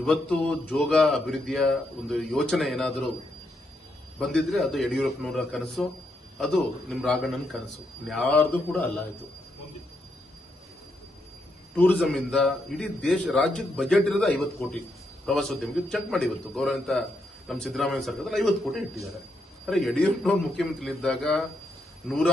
ಇವತ್ತು ಜೋಗ ಅಭಿವೃದ್ಧಿಯ ಒಂದು ಯೋಚನೆ ಏನಾದರೂ ಬಂದಿದ್ರೆ ಅದು ಯಡಿಯೂರಪ್ಪನವರ ಕನಸು, ಅದು ನಿಮ್ ರಾಘಣ್ಣನ ಕನಸು. ಯಾರ್ದು ಕೂಡ ಅಲ್ಲ ಇದು. ಟೂರಿಸಂ ಇಂದ ಇಡೀ ದೇಶ, ರಾಜ್ಯದ ಬಜೆಟ್ ಇರೋದು ಐವತ್ತು ಕೋಟಿ. ಪ್ರವಾಸೋದ್ಯಮಕ್ಕೆ ಚೆಕ್ ಮಾಡಿ ಇವತ್ತು. ಗೌರವಂತ ನಮ್ಮ ಸಿದ್ದರಾಮಯ್ಯ ಸರ್ಕಾರದಲ್ಲಿ ಐವತ್ತು ಕೋಟಿ ಇಟ್ಟಿದ್ದಾರೆ. ಅರೆ ಯಡಿಯೂರಪ್ಪನವರು ಮುಖ್ಯಮಂತ್ರಿ ಇದ್ದಾಗ ನೂರ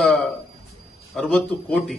ಅರವತ್ತು ಕೋಟಿ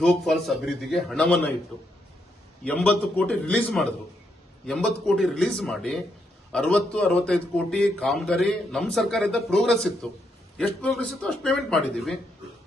ಜೋಗ್ ಫಾಲ್ಸ್ ಅಭಿವೃದ್ಧಿಗೆ ಹಣವನ್ನ ಇಟ್ಟು ಎಂಬತ್ತು ಕೋಟಿ ರಿಲೀಸ್ ಮಾಡಿದ್ರು. ಎಂಬತ್ತು ಕೋಟಿ ರಿಲೀಸ್ ಮಾಡಿ ಅರವತ್ತು, ಅರವತ್ತೈದು ಕೋಟಿ ಕಾಮಗಾರಿ ನಮ್ಮ ಸರ್ಕಾರದ ಪ್ರೋಗ್ರೆಸ್ ಇತ್ತು. ಎಷ್ಟು ಪ್ರೋಗ್ರೆಸ್ ಇತ್ತು ಅಷ್ಟು ಪೇಮೆಂಟ್ ಮಾಡಿದ್ದೀವಿ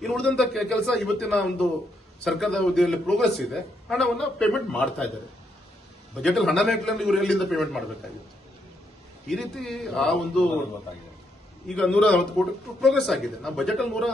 ಇನ್ನು ಉಳಿದಂತ ಕೆಲಸ ಇವತ್ತಿನ ಒಂದು ಸರ್ಕಾರದ ಅವಧಿಯಲ್ಲಿ ಪ್ರೋಗ್ರೆಸ್ ಇದೆ. ಹಣವನ್ನು ಪೇಮೆಂಟ್ ಮಾಡ್ತಾ ಇದ್ದಾರೆ. ಬಜೆಟ್ ಅಲ್ಲಿ ಹಣನೇ ಇಟ್ಕೊಂಡು ಇವರು ಎಲ್ಲಿಂದ ಪೇಮೆಂಟ್ ಮಾಡಬೇಕಾಗಿತ್ತು? ಈ ರೀತಿ ಆ ಒಂದು ಈಗ ನೂರ ನಲವತ್ತು ಕೋಟಿ ಪ್ರೋಗ್ರೆಸ್ ಆಗಿದೆ. ನಾವು ಬಜೆಟ್ ಅಲ್ಲಿ ನೂರ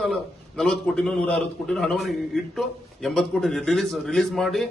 ನಲವತ್ತು ಕೋಟಿನೂ ನೂರ ಅರವತ್ತು ಕೋಟಿನೂ ಹಣವನ್ನು ಇಟ್ಟು ಎಂಬತ್ತು ಕೋಟಿ ರಿಲೀಸ್ ರಿಲೀಸ್ ಮಾಡಿ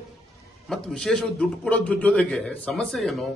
ಮತ್ತು ವಿಶೇಷವಾಗಿ ದುಡ್ಡು ಕೊಡೋದ್ರ ಜೊತೆಗೆ ಸಮಸ್ಯೆ ಏನು?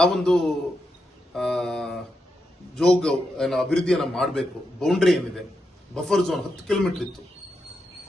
ಆ ಒಂದು ಜೋಗ, ಏನೋ ಅಭಿವೃದ್ಧಿಯನ್ನು ಮಾಡಬೇಕು. ಬೌಂಡ್ರಿ ಏನಿದೆ? ಬಫರ್ ಝೋನ್ ಹತ್ತು ಕಿಲೋಮೀಟರ್ ಇತ್ತು.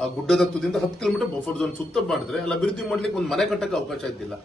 ಆ ಗುಡ್ಡದ ತುದಿಯಿಂದ ಹತ್ತು ಕಿಲೋಮೀಟರ್ ಬಫರ್ ಝೋನ್ ಸುತ್ತ ಮಾಡಿದ್ರೆ ಅಲ್ಲಿ ಅಭಿವೃದ್ಧಿ ಮಾಡ್ಲಿಕ್ಕೆ ಒಂದು ಮನೆ ಕಟ್ಟಕ್ಕೆ ಅವಕಾಶ ಇದ್ದಿಲ್ಲ.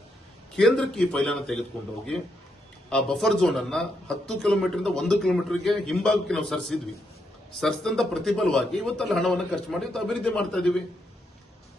ಕೇಂದ್ರಕ್ಕೆ ಈ ಫೈಲನ್ನು ತೆಗೆದುಕೊಂಡು ಹೋಗಿ, ಆ ಬಫರ್ ಝೋನ್ ಅನ್ನ ಹತ್ತು ಕಿಲೋಮೀಟರ್ ಇಂದ ಒಂದು ಕಿಲೋಮೀಟರ್ಗೆ ಹಿಂಭಾಗಕ್ಕೆ ನಾವು ಸರಿಸಿದ್ವಿ. ಸರಿಸಿದಂತ ಪ್ರತಿಫಲವಾಗಿ ಇವತ್ತಲ್ಲಿ ಹಣವನ್ನು ಖರ್ಚು ಮಾಡಿ ಅಭಿವೃದ್ಧಿ ಮಾಡ್ತಾ ಇದೀವಿ.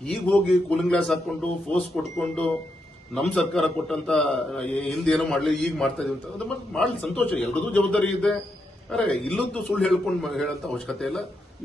ಈಗ ಹೋಗಿ ಕೂಲಿಂಗ್ ಗ್ಲಾಸ್ ಹಾಕೊಂಡು ಫೋರ್ಸ್ ಕೊಟ್ಕೊಂಡು ನಮ್ಮ ಸರ್ಕಾರ ಕೊಟ್ಟಂತ ಹಿಂದೇನೋ ಮಾಡಲಿ ಮಾಡ್ಲಿ ಈಗ ಮಾಡ್ತಾ ಇದೀವಿ ಅಂತ. ಅದು ಮಾಡ್- ಮಾಡ್ಲಿ, ಸಂತೋಷ. ಎಲ್ರದ್ದು ಜವಾಬ್ದಾರಿ ಇದೆ. ಅರೆ ಇಲ್ಲೊಂದು ಸುಳ್ಳು ಹೇಳ್ಕೊಂಡು ಹೇಳಂತ ಅವಶ್ಯಕತೆ ಇಲ್ಲ.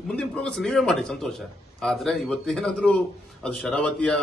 ಮುಂದಿನ ಪ್ರೋಗ್ರೆಸ್ ನೀವೇ ಮಾಡಿ, ಸಂತೋಷ. ಆದ್ರೆ ಇವತ್ತೇನಾದ್ರೂ ಅದು ಶರಾವತಿಯ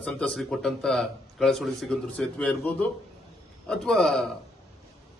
ಸಂತಸರಿ ಕೊಟ್ಟಂತ ಕಳಸುಳಿ ಸಿಗೋದ್ರ ಸೇತುವೆ ಇರ್ಬೋದು, ಅಥವಾ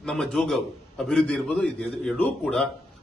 ನಮ್ಮ ಜೋಗ ಅಭಿವೃದ್ಧಿ ಇರ್ಬೋದು, ಇದು ಎರಡೂ ಕೂಡ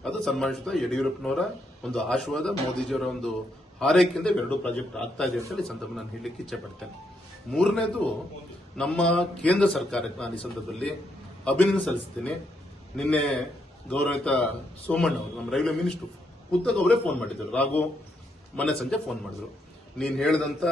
ಅದು ಸನ್ಮಾನಿಸುತ್ತ ಯಡಿಯೂರಪ್ಪನವರ ಒಂದು ಆಶೀರ್ವಾದ, ಮೋದಿಜಿಯವರ ಒಂದು ಹಾರೈಕೆಯಿಂದ ಎರಡು ಪ್ರಾಜೆಕ್ಟ್ ಆಗ್ತಾ ಇದೆ ಅಂತ ಹೇಳಿ ಈ ಸಂದರ್ಭ ನಾನು ಹೇಳಲಿಕ್ಕೆ ಇಚ್ಛೆ ಪಡ್ತೇನೆ. ಮೂರನೇದು, ನಮ್ಮ ಕೇಂದ್ರ ಸರ್ಕಾರಕ್ಕೆ ನಾನು ಈ ಸಂದರ್ಭದಲ್ಲಿ ಅಭಿನಂದನೆ ಸಲ್ಲಿಸ್ತೀನಿ. ನಿನ್ನೆ ಗೌರವಿತ ಸೋಮಣ್ಣ ಅವರು, ನಮ್ಮ ರೈಲ್ವೆ ಮಿನಿಸ್ಟರ್, ಖುದ್ದಾಗಿ ಅವರೇ ಫೋನ್ ಮಾಡಿದ್ರು ರಾಘು, ಮೊನ್ನೆ ಸಂಜೆ ಫೋನ್ ಮಾಡಿದ್ರು. ನೀನ್ ಹೇಳಿದಂತ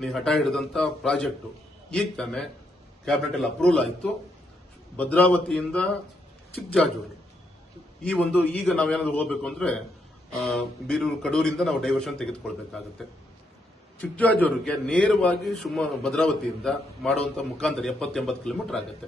ನೀನ್ ಹಠ ಹಿಡಿದಂತ ಪ್ರಾಜೆಕ್ಟ್. ಈಗ ತಾನೆ ಕ್ಯಾಬಿನೆಟ್ ಅಲ್ಲಿ ಅಪ್ರೂವಲ್ ಆಯಿತು. ಭದ್ರಾವತಿಯಿಂದ ಚಿಕ್ಕಜಾಜೂರು ಈ ಒಂದು, ಈಗ ನಾವೇನಾದ್ರು ಹೋಗ್ಬೇಕು ಅಂದ್ರೆ ಬೀರೂರು ಕಡೂರಿಂದ ನಾವು ಡೈವರ್ಷನ್ ತೆಗೆದುಕೊಳ್ಬೇಕಾಗುತ್ತೆ. ಚಿಕ್ಕಜಾಜೂರಿಗೆ ನೇರವಾಗಿ ಶುಮ ಭದ್ರಾವತಿಯಿಂದ ಮಾಡುವಂತ ಮುಖಾಂತರ ಎಪ್ಪತ್ತೆಂಬತ್ತು ಕಿಲೋಮೀಟರ್ ಆಗುತ್ತೆ.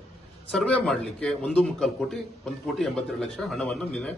ಸರ್ವೆ ಮಾಡಲಿಕ್ಕೆ ಒಂದು ಮುಕ್ಕಾಲು ಕೋಟಿ, ಒಂದು ಕೋಟಿ ಎಂಬತ್ತೆರಡು ಲಕ್ಷ ಹಣವನ್ನು ನಿನ್ನೆ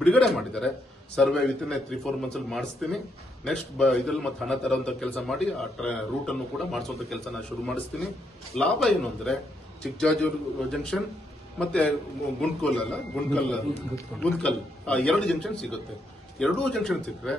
ಬಿಡುಗಡೆ ಮಾಡಿದ್ದಾರೆ. Survey within three four months ಅಲ್ಲಿ ಮಾಡಿಸ್ತೀನಿ. ನೆಕ್ಸ್ಟ್ ಇದ್ರಲ್ಲಿ ಮತ್ತೆ ಹಣ ತರುವಂತ ಕೆಲಸ ಮಾಡಿ, ಆ ರೂಟ್ ಅನ್ನು ಕೂಡ ಮಾಡಿಸುವಂತ ಕೆಲಸ ನಾನು ಶುರು ಮಾಡಿಸ್ತೀನಿ. ಲಾಭ ಏನು ಅಂದ್ರೆ ಚಿಕ್ಕಜಾಜೂರ್ ಜಂಕ್ಷನ್ ಮತ್ತೆ ಗುಂಡ್ಕೋಲ್ ಅಲ್ಲ? ಗುಂಡ್ಕಲ್ ಗುಂಡ್ಕಲ್. ಎರಡು ಜಂಕ್ಷನ್ ಸಿಗುತ್ತೆ. ಎರಡೂ ಜಂಕ್ಷನ್ ಸಿಕ್ಕರೆ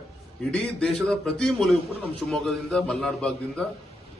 ಇಡೀ ದೇಶದ ಪ್ರತಿ ಮೂಲೆಯೂ ಕೂಡ ನಮ್ಮ ಶಿವಮೊಗ್ಗದಿಂದ, ಮಲೆನಾಡು ಭಾಗದಿಂದ,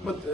ಮತ್ತೆ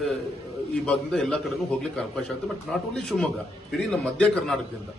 ಈ ಭಾಗದಿಂದ ಎಲ್ಲ ಕಡೆನೂ ಹೋಗ್ಲಿಕ್ಕೆ ಅವಕಾಶ ಆಗುತ್ತೆ. ಬಟ್ ನಾಟ್ ಓನ್ಲಿ ಶಿವಮೊಗ್ಗ, ಇಡೀ ನಮ್ಮ ಮಧ್ಯ ಕರ್ನಾಟಕದಿಂದ.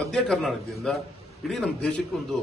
ಮಧ್ಯ ಕರ್ನಾಟಕದಿಂದ ಇಡೀ ನಮ್ಮ ದೇಶಕ್ಕೆ ಒಂದು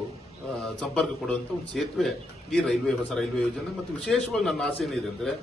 ಸಂಪರ್ಕ ಕೊಡುವಂತ ಒಂದು ಸೇತುವೆ ಈ ರೈಲ್ವೆ, ಹೊಸ ರೈಲ್ವೆ ಯೋಜನೆ ಮತ್ತು ವಿಶೇಷವಾಗಿ ನನ್ನ ಆಸೆ ಏನಿದೆ ಅಂದ್ರೆ,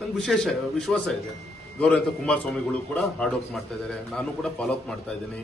ನಂಗೆ ವಿಶೇಷ, ವಿಶ್ವಾಸ ಇದೆ. ಗೌರವಿತ ಕುಮಾರಸ್ವಾಮಿಗಳು ಕೂಡ ಹಾರ್ಡ್ ವರ್ಕ್ ಮಾಡ್ತಾ ಇದ್ದಾರೆ. ನಾನು ಕೂಡ ಫಾಲೋ ಅಪ್ ಮಾಡ್ತಾ ಇದ್ದೀನಿ.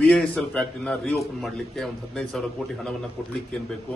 ವಿ ಎಸ್ ಎಲ್ ಫ್ಯಾಕ್ಟರಿನ ರೀಓಪನ್ ಮಾಡಲಿಕ್ಕೆ ಒಂದು ಹದಿನೈದು ಸಾವಿರ ಕೋಟಿ ಹಣವನ್ನು ಕೊಡ್ಲಿಕ್ಕೆ ಏನು ಬೇಕು?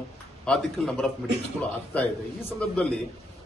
ಆ ದಿಕ್ಕಲ್ಲಿ ನಂಬರ್ ಆಫ್ ಮೀಟಿಂಗ್ಸ್ಗಳು ಆಗ್ತಾ ಇದೆ. ಈ ಸಂದರ್ಭದಲ್ಲಿ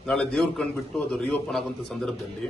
ನಾಳೆ ದೇವ್ರು ಕಂಡುಬಿಟ್ಟು ಅದು ರೀಓಪನ್ ಆಗುವಂತ ಸಂದರ್ಭದಲ್ಲಿ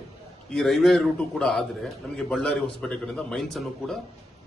ಈ ರೈಲ್ವೆ ರೂಟು ಕೂಡ ಆದರೆ ನಮಗೆ ಬಳ್ಳಾರಿ ಹೊಸಪೇಟೆ ಕಡೆಯಿಂದ ಮೈನ್ಸ್ ಅನ್ನು ಕೂಡ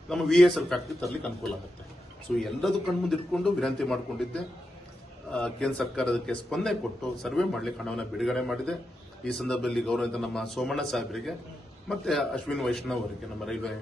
ನಮ್ಮ ವಿ ಎಸ್ ಎಲ್ ಫ್ಯಾಕ್ಟ್ರಿ ತರಲಿಕ್ಕೆ ಅನುಕೂಲ ಆಗುತ್ತೆ. ಸೊ ಎಲ್ಲದೂ ಕಣ್ಮುಂದೆ ಇಟ್ಕೊಂಡು ವಿನಂತಿ ಮಾಡಿಕೊಂಡಿದ್ದೆ. ಕೇಂದ್ರ ಸರ್ಕಾರ ಅದಕ್ಕೆ ಸ್ಪಂದನೆ ಕೊಟ್ಟು ಸರ್ವೆ ಮಾಡ್ಲಿಕ್ಕೆ ಹಣವನ್ನು ಬಿಡುಗಡೆ ಮಾಡಿದೆ. ಈ ಸಂದರ್ಭದಲ್ಲಿ ಗೌರವಿತ ನಮ್ಮ ಸೋಮಣ್ಣ ಸಾಹೇಬರಿಗೆ ಮತ್ತೆ ಅಶ್ವಿನ್ ವೈಷ್ಣವ್ ಅವರಿಗೆ ನಮ್ಮ ರೈಲ್ವೆ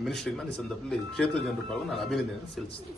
ಮಿನಿಸ್ಟ್ರಿಗೆ ನಾನು ಈ ಸಂದರ್ಭದಲ್ಲಿ ಕ್ಷೇತ್ರ ಜನರ ಪರವಾಗಿ ನಾನು ಅಭಿನಂದನೆ ಸಲ್ಲಿಸ್ತೀನಿ